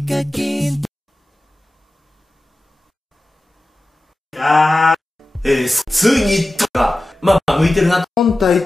カキンあー、えー、ついに、とか、まあ、向いてるな。本体